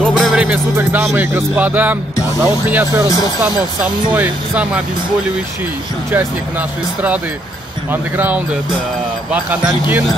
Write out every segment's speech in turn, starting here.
Доброе время суток, дамы и господа. Зовут меня Шерус Рустамов. Со мной самый обезболивающий участник нашей эстрады андеграунда. Это Баха Нальгин.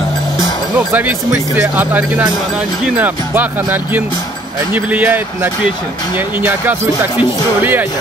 Но в зависимости от оригинального Нальгина, Баха Нальгин не влияет на печень и не, и не оказывает токсического влияния.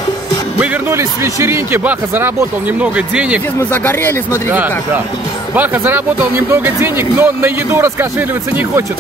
Мы вернулись с вечеринки, Баха заработал немного денег. Здесь мы загорели, смотрите Да, как. да. Баха заработал немного денег, но на еду раскошеливаться не хочет.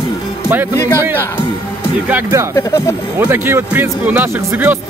Поэтому Никогда. мы... Никогда. Вот такие вот принципы у наших звезд.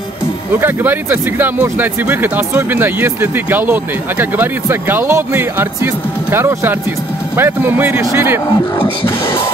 Ну, как говорится, всегда можно найти выход, особенно если ты голодный. А как говорится, голодный артист, хороший артист. Поэтому мы решили,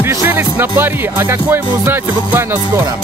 решились на пари, а какой вы узнаете буквально скоро.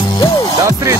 До встречи!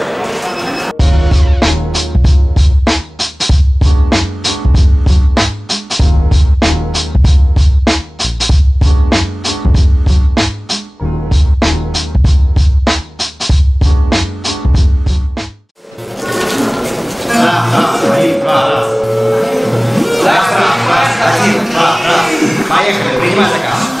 That's it, Alter. Поехали, принимай заказ.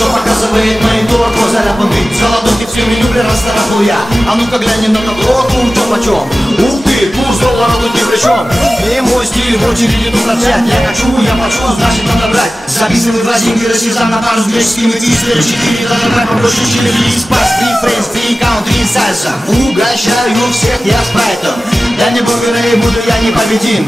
Что показывает монитор лапанды С голодовки все меню расторопил я. А ну-ка глянем на табло, чё почем Ух ты, курс доллара тут ни при чем И мой стиль в очереди тут торчать. Я хочу, я хочу, значит надо брать. Записывай гвоздинки, расчезан на пару с греческими твистеры Четыре надо брать побольше чили, три спас, три фрейс, три каунт, три сальса. Угощаю всех я спрайтом. Я не бургер и буду я непобедим.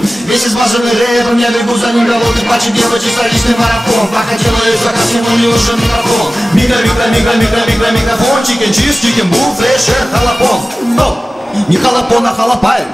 Весь измазанный рэпом, я бегу за ним голодный Пачи девочек, столичный марафон. Пока делаю заказ, ему не нужен микрофон Микро, микро, микро, микро, микро, микрофон Чикен чиз, чикен бу, фрешер, халапон. Стоп! Не халапон, а халапай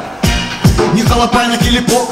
Не халапай на килипок.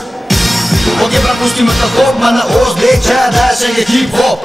Okey пропустим это хоп, mana o'zbekcha darsaga hip-hop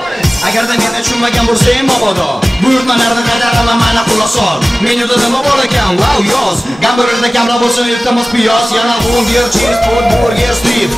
Agarda men tushunmagan bo'lsang mabodo Buyurtmalarni qaytaraman mana quloq sol Menyuda nima bor ekan, wow yoz Gamburgerda kamroq bo'lsin iltimos piyoz Yana burger, cheese, food, burger, street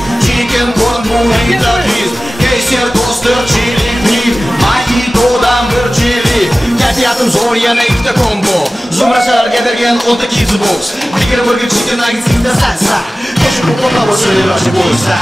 bor yana ikkita kombo zumrachalarga bergan o'ta kizi boks yigirma birga chicken nagitsingda saksa qo'shib qo'llab o'sirlashi bo'lsa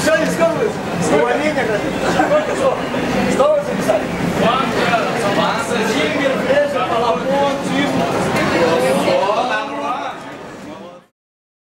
Все, не скажу. Словения, как